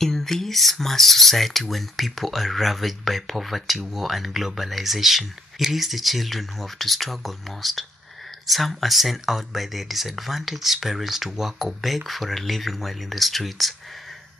In this mass society, when people are ravaged by poverty, war, and globalization, it is the children who have to struggle most. Some are sent out by their disadvantaged parents to work or beg for a living while in the streets.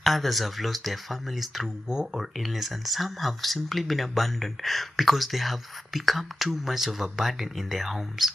Others have lost their families through war or illness, and some have simply been abandoned because they have become too much of a burden in their homes.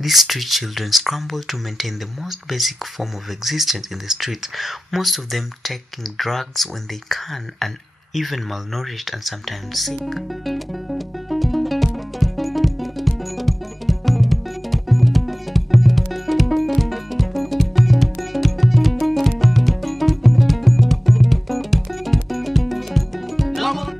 These street children scramble to maintain the most basic form of existence in the streets, most of them taking drugs when they can and even malnourished and sometimes sick.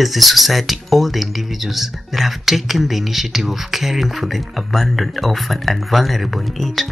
Does the society owe the individuals that have taken the initiative of caring for the abandoned, orphan, and vulnerable in it?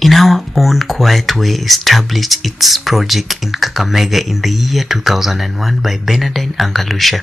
In our own quiet way, established its project in Kakamega in the year 2001 by Bernardine Angalusha.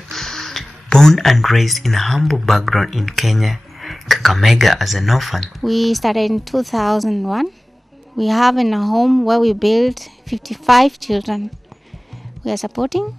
Born and raised in a humble background in Kenya, Kakamega as an orphan, We started in 2001. We have in a home where we built 55 children. We are supporting,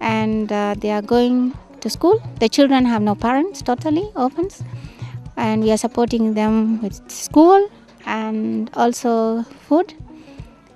and uh, they are going to school. The children have no parents, totally orphans, and we are supporting them with school and also food.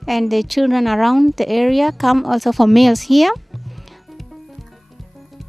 And the children around the area come also for meals here.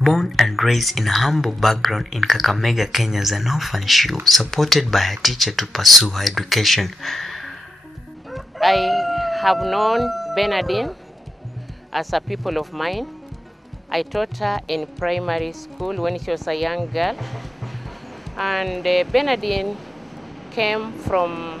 Born and raised in a humble background in Kakamega, Kenya as an orphan, she was supported by her teacher to pursue her education. I have known Bernardine as a pupil of mine. I taught her in primary school when she was a young girl. And uh, Bernadine came from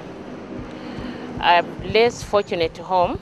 a less fortunate home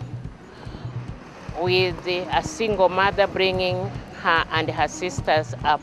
with a single mother bringing her and her sisters up.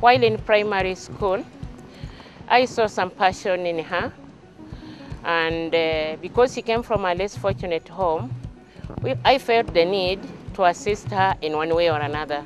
While in primary school, I saw some passion in her. And uh, because she came from a less fortunate home, we, I felt the need to assist her in one way or another.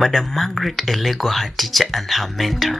Madam Margaret Elego, her teacher and her mentor.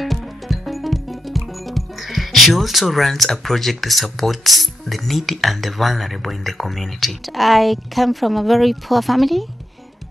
She also runs a project that supports the needy and the vulnerable in the community. I come from a very poor family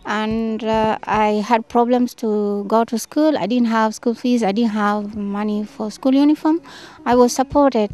and uh, I had problems to go to school. I didn't have school fees, I didn't have money for school uniform. I was supported,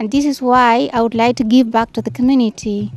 and this is why I would like to give back to the community.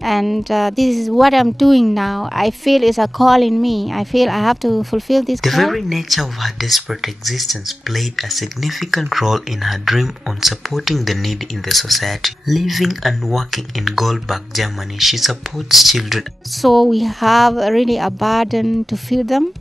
And uh, this is what I'm doing now. I feel it's a call in me. I feel I have to fulfill this The call. very nature of her desperate existence played a significant role in her dream on supporting the need in the society. Living and working in Goldberg, Germany, she supports children So we have really a burden to feed them,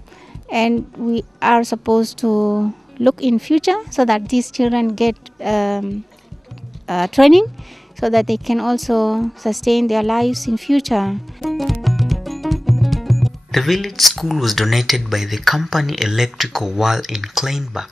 and we are supposed to look in future so that these children get um, uh, training, so that they can also sustain their lives in future. The village school was donated by the company Electrical Wall in Kleinbach.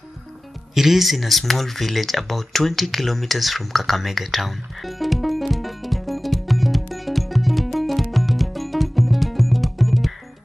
It is in a small village about 20 kilometers from Kakamega town.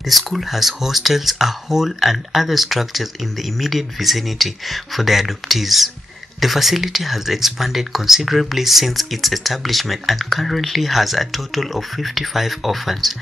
The school has hostels, a hall, and other structures in the immediate vicinity for the adoptees. The facility has expanded considerably since its establishment and currently has a total of 55 orphans.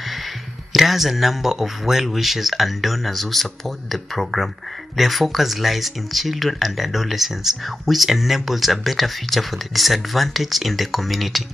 It has a number of well wishers and donors who support the program. Their focus lies in children and adolescents, which enables a better future for the disadvantaged in the community.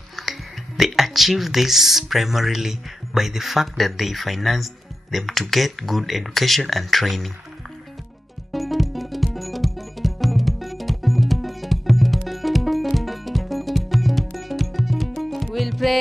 They achieve this primarily by the fact that they finance them to get good education and training.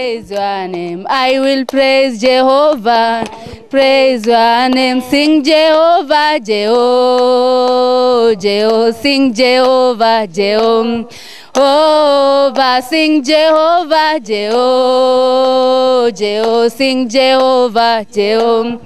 Praise your name. I will praise Jehovah. Praise your name. Sing Jehovah, Jeho, Jeho. Sing Jehovah, Jeho. Jehovah, sing Jehovah, Jeho, Jeho. Sing Jehovah, Jeho.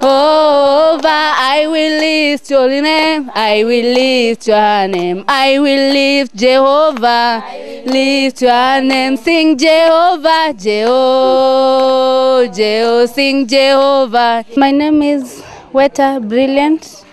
Jehovah, I will lift your name. I will lift your name. I will lift Jehovah. Lift your name. Sing Jehovah. Jeho, Jeho, sing Jehovah. My name is Weta Brilliant.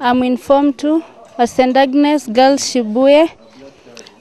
I'm in Form 2 at St. Agnes Girls Shibuye.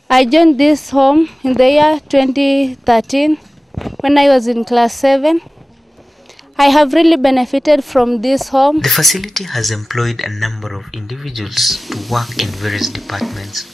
I joined this home in the year 2013 when I was in class 7. I have really benefited from this home. The facility has employed a number of individuals to work in various departments.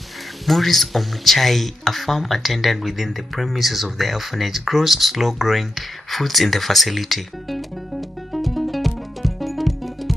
Maurice Omuchai, a farm attendant within the premises of the orphanage, grows slow growing foods in the facility.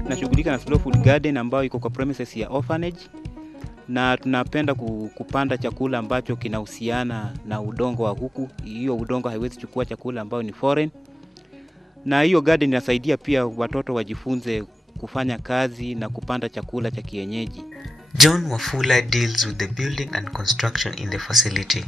Tunashughulika na slow food garden ambayo iko kwa premises ya orphanage na tunapenda kupanda chakula ambacho kinahusiana na udongo wa huku. Hiyo udongo haiwezi chukua chakula ambayo ni foreign, na hiyo garden inasaidia pia watoto wajifunze kufanya kazi na kupanda chakula cha kienyeji. John Wafula deals with the building and construction in the facility.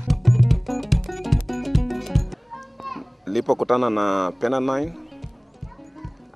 Nilipokutana na Penanine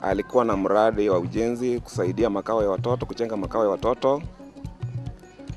alikuwa na mradi wa ujenzi kusaidia makao ya watoto, kujenga makao ya watoto,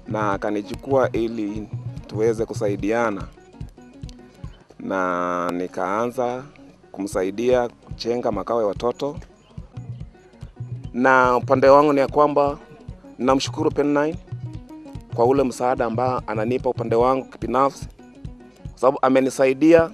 na akanichukua ili tuweze kusaidiana, na nikaanza kumsaidia kujenga makao ya watoto. Na upande wangu ni ya kwamba namshukuru Pen9 kwa ule msaada ambao ananipa upande wangu kibinafsi, kwa sababu amenisaidia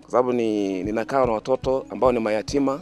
kwa sababu ni ninakaa na watoto ambao ni mayatima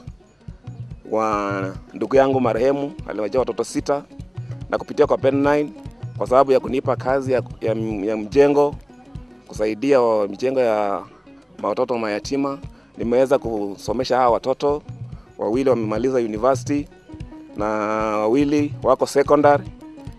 wa ndugu yangu marehemu aliwajaa watoto sita, na kupitia kwa Pen9 kwa sababu ya kunipa kazi ya, ya, ya mjengo kusaidia mjengo ya watoto mayatima, nimeweza kusomesha hawa watoto wawili wamemaliza university na wawili wako secondary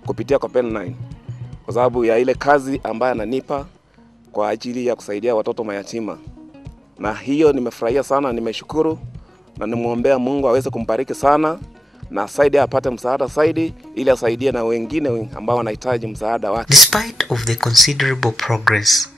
kupitia kwa Pen9 kwa sababu ya ile kazi ambayo ananipa kwa ajili ya kusaidia watoto mayatima na hiyo nimefurahia sana, nimeshukuru na nimwombea Mungu aweze kumbariki sana na Saidi apate msaada saidi ili asaidie na wengine ambao wanahitaji msaada wake. Despite of the considerable progress,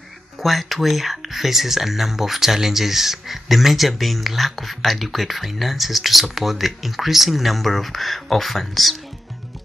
Quietway faces a number of challenges, the major being lack of adequate finances to support the increasing number of orphans.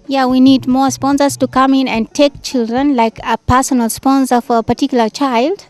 Yeah, we need more sponsors to come in and take children, like a personal sponsor for a particular child.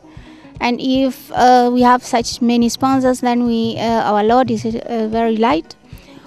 And if uh, we have such many sponsors, then we uh, our load is uh, very light.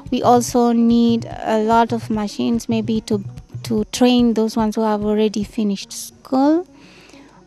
We also need a lot of machines, maybe to to train those ones who have already finished school.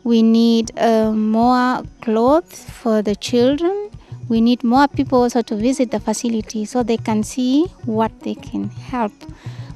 We need uh, more clothes for the children. We need more people also to visit the facility so they can see what they can help.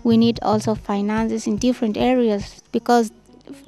We need also finances in different areas because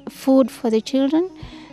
food for the children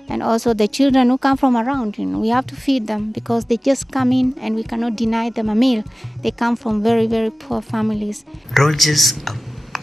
and also the children who come from around you know, we have to feed them because they just come in and we cannot deny them a meal they come from very very poor families Rogers,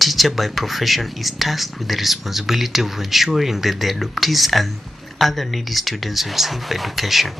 teacher by profession, is tasked with the responsibility of ensuring that the adoptees and other needy students receive education.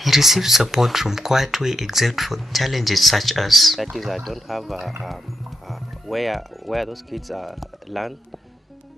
He receives support from Quietway except for challenges such as That is, I don't have a, um, a where where those kids uh, learn.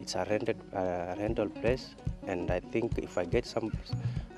It's a rented rental place, and I think if I get some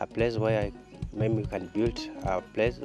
a place where I maybe can build a place,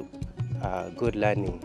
uh, good learning.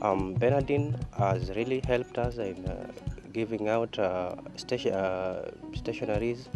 Um, Bernardine has really helped us in uh, giving out uh, station uh, stationaries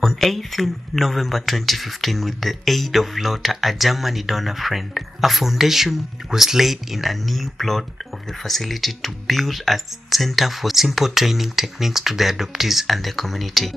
On 18 November 2015, with the aid of Lotta, a Germany donor friend, a foundation was laid in a new plot of the facility to build a center for simple training techniques to the adoptees and the community.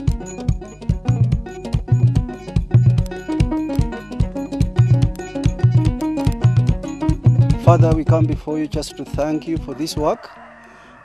Father, we come before you just to thank you for this work.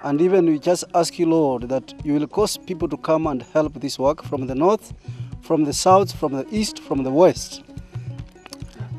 And even we just ask you, Lord, that you will cause people to come and help this work from the north, from the south, from the east, from the west.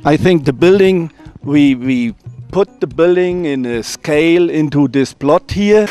I think the building, we, we put the building in a scale into this plot here.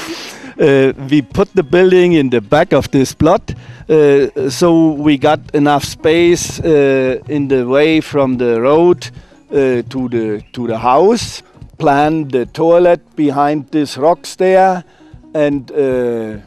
Uh, we put the building in the back of this plot, uh, so we got enough space uh, in the way from the road uh, to the to the house. Plan the toilet behind these rocks there, and uh,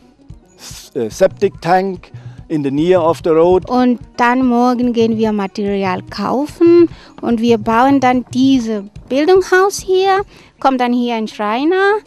s- a septic tank in the near of the road. und dann morgen gehen wir Material kaufen und wir bauen dann diese Bildungshaus hier kommt dann hier ein Schreiner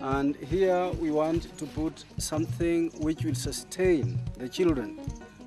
And here we want to put something which will sustain the children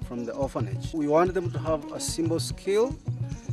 from the orphanage. We want them to have a simple skill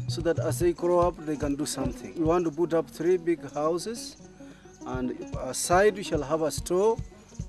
so that as they grow up, they can do something. We want to put up three big houses, and aside we shall have a store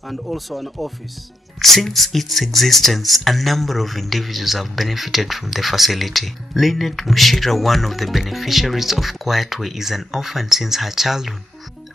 and also an office. Since its existence, a number of individuals have benefited from the facility. Lynette Mushira, one of the beneficiaries of Quietway, is an orphan since her childhood,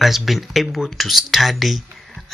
has been able to study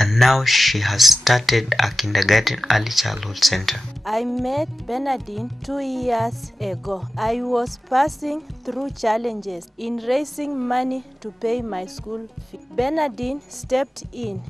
and now she has started a kindergarten early childhood center. I met Bernardine two years ago. I was passing through challenges in raising money to pay my school fee. Bernardine stepped in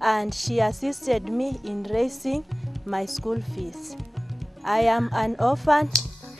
and she assisted me in raising my school fees. I am an orphan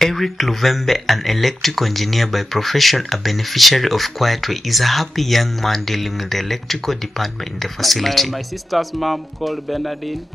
Eric Luvembe, an electrical engineer by profession, a beneficiary of Quietway, is a happy young man dealing with the electrical department in the facility. My, my sister's mom called Bernardine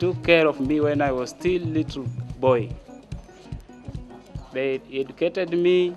took care of me when I was still little boy. They educated me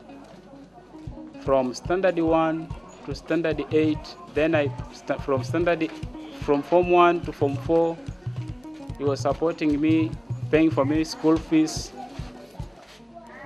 from standard 1 to standard 8. Then I st- from standard from form 1 to form 4. He was supporting me, paying for me school fees.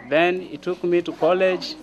Then he took me to college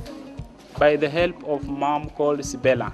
by the help of mom called Sibella.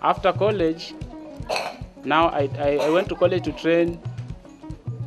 After college, now I, I, I went to college to train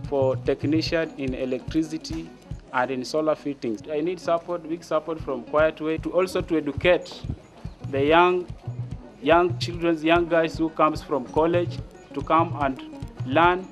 for technician in electricity and in solar fittings. I need support, big support from Quietway to also to educate the young young children, young guys who comes from college to come and learn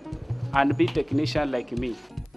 and be technician like me.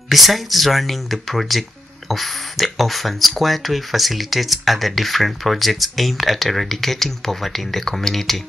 Besides running the project of the orphans, Quietway facilitates other different projects aimed at eradicating poverty in the community.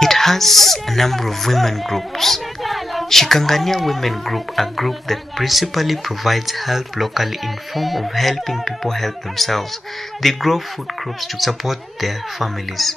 It has a number of women groups. Shikangania Women Group, a group that principally provides help locally in form of helping people help themselves. They grow food crops to support their families.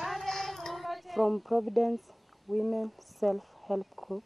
From Providence Women Self Help Group,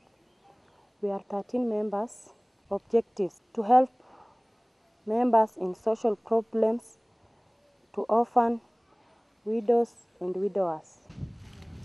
we are 13 members. Objectives to help members in social problems, to orphan, widows, and widowers.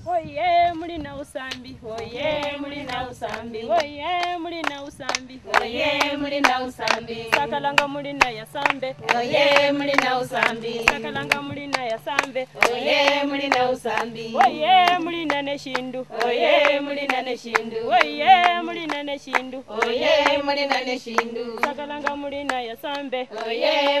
oye muli na usambi oye muli na usambi oye muli na usambi oye muli na usambi sakalanga muli na yasambe oye muli na usambi sakalanga muli na yasambe oye muli na usambi oye muli na neshindu oye muli na neshindu oye muli na neshindu oye muli na neshindu sakalanga muli na yasambe oye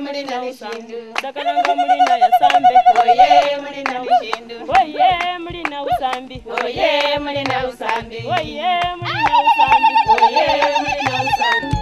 muli na neshindu sakalanga muli na yasambe oye muli na neshindu oye muli na usambi oye mulina usambi oye mulina usambi oye mulina usambi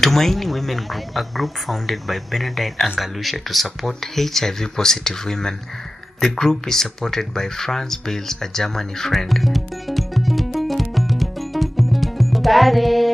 Tumaini Women Group, a group founded by Bernardine Angalusha to support HIV positive women. The group is supported by Franz Bales, a Germany friend. Karibu,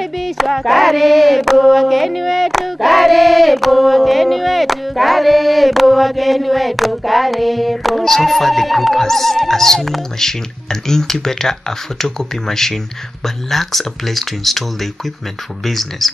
unakaribishwa. Karibu wageni wetu, karibu wageni wetu, karibu wageni wetu, karibu. So far, the group has a sewing machine, an incubator, a photocopy machine, but lacks a place to install the equipment for business.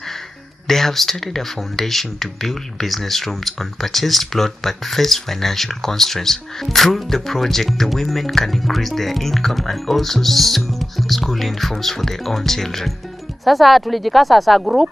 They have started a foundation to build business rooms on purchased plot but face financial constraints. Through the project, the women can increase their income and also sew school uniforms for their own children. Sasa tulijikasa sa group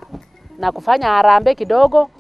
na kufanya harambe kidogo,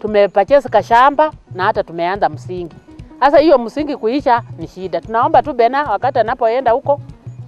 tumepachesa kashamba na hata tumeanza msingi. Sasa hiyo msingi kuisha ni shida. Tunaomba tu Bena wakati anapoenda huko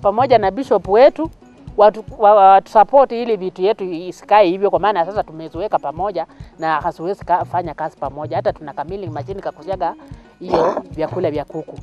pamoja na bishop wetu watu, wa, watu support ili vitu yetu isikae hivyo, kwa maana sasa tumeziweka pamoja na hasiwezi fanya kazi pamoja. Hata tunakamili mashini kakusiaga hiyo vyakula vya kuku.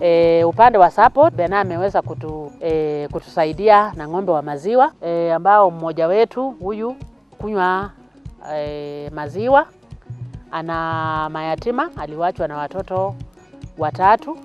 E, upande wa support Bena ameweza kutu, e, kutusaidia na ng'ombe wa maziwa e, ambao mmoja wetu huyu kunywa e, maziwa ana mayatima, aliwachwa na watoto watatu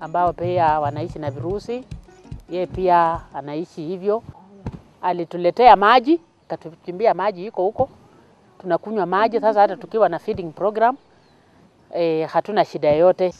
ambao pia wanaishi na virusi ye pia anaishi hivyo. Alituletea maji, katuchimbia maji iko huko, tunakunywa maji sasa. Hata tukiwa na feeding program e, hatuna shida yoyote.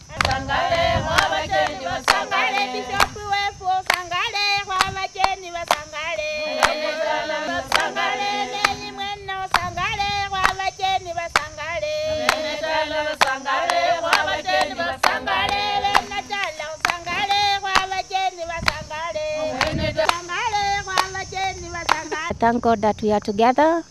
Thank God that we are together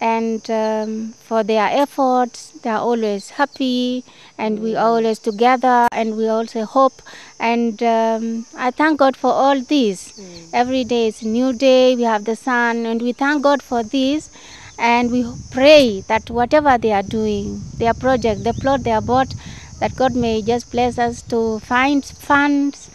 and um, for their efforts. They are always happy and we are always together and we also hope. And um, I thank God for all this. Every day is a new day, we have the sun, and we thank God for this. And we pray that whatever they are doing, their project, the plot they are bought, that God may just bless us to find funds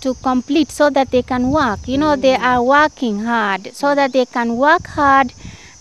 to complete so that they can work. You know, mm. they are working hard so that they can work hard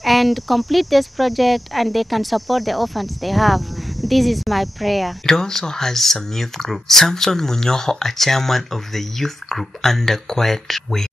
and complete this project and they can support the orphans they have. This is my prayer. It also has some youth group. Samson Munyoho, a chairman of the youth group under Quiet Way.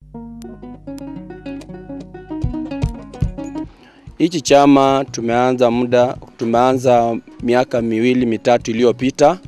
Hichi chama tumeanza muda, tumeanza miaka miwili mitatu iliyopita,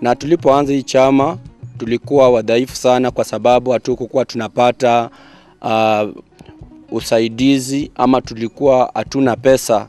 na tulipoanza hii chama tulikuwa wadhaifu sana, kwa sababu hatukukuwa tunapata uh, usaidizi ama tulikuwa hatuna pesa,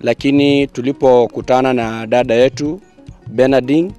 lakini tulipokutana na dada yetu Bernardine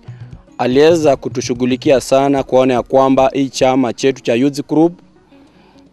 aliweza kutushughulikia sana kuona ya kwamba hii chama chetu cha Youth Group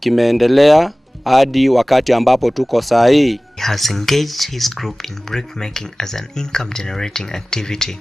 kimeendelea hadi wakati ambapo tuko saa hii. He has engaged his group in brickmaking as an income generating activity.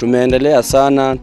Tumeendelea sana,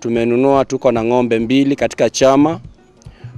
tumenunua, tuko na ng'ombe mbili katika chama,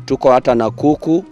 tuko hata na kuku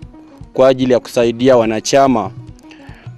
kwa ajili ya kusaidia wanachama,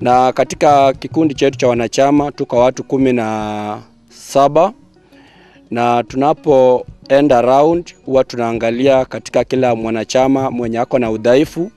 na katika kikundi chetu cha wanachama tuko watu kumi na saba na tunapoenda round huwa tunaangalia katika kila mwanachama mwenye ako na udhaifu,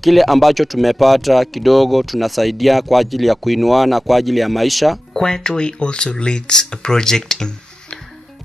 kile ambacho tumepata kidogo tunasaidia kwa ajili ya kuinuana kwa ajili ya maisha. Quiet also leads a project in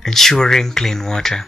ensuring clean water.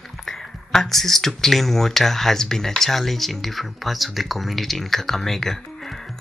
Access to clean water has been a challenge in different parts of the community in Kakamega.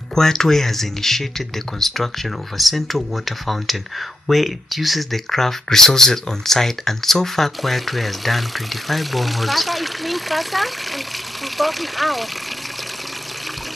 Quiet has initiated the construction of a central water fountain where it uses the craft resources on site and so far Quiet has done 25 boreholes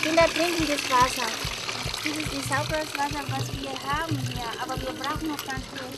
Kinder trinken das Wasser.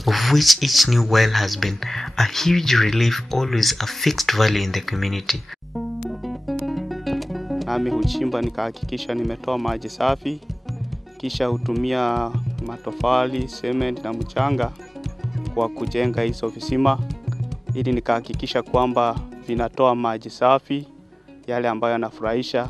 Of which each new well has been a huge relief always a fixed value in the community. nami huchimba nikahakikisha nimetoa maji safi, kisha hutumia matofali, cement na mchanga kwa kujenga hizo visima, ili nikahakikisha kwamba vinatoa maji safi yale ambayo yanafurahisha.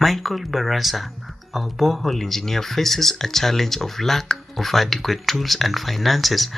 Michael Barasa, our borehole engineer, faces a challenge of lack of adequate tools and finances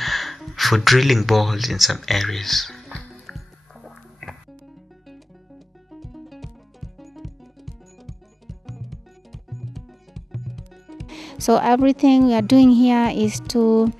for drilling boreholes in some areas. So everything we are doing here is to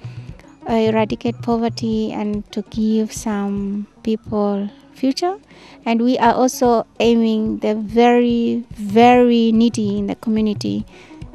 eradicate poverty and to give some people future. And we are also aiming the very, very needy in the community.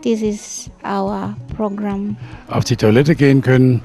This is our program. auf die Toilette gehen können.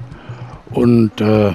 Und äh,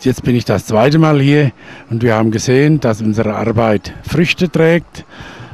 jetzt bin ich das zweite Mal hier und wir haben gesehen, dass unsere Arbeit Früchte trägt.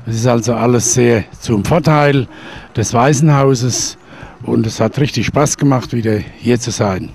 Es ist also alles sehr zum Vorteil des Waisenhauses und es hat richtig Spaß gemacht, wieder hier zu sein.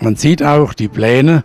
Man sieht auch die Pläne.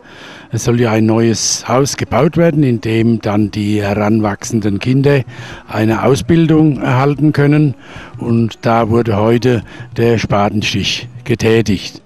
Es soll ja ein neues Haus gebaut werden, in dem dann die heranwachsenden Kinder eine Ausbildung erhalten können. Und da wurde heute der Spatenstich getätigt.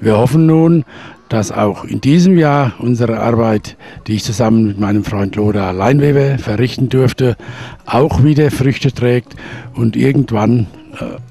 Wir hoffen nun, dass auch in diesem Jahr unsere Arbeit, die ich zusammen mit meinem Freund Loda Leinweber verrichten durfte, auch wieder Früchte trägt und irgendwann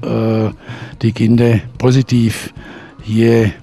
äh, äh, die Kinder positiv hier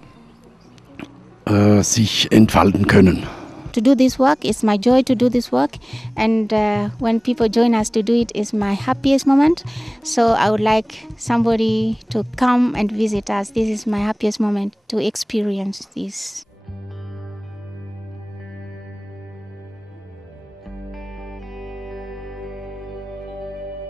äh, sich entfalten können. To do this work is my joy to do this work, and uh, when people join us to do it is my happiest moment. So I would like somebody to come and visit us. This is my happiest moment to experience this.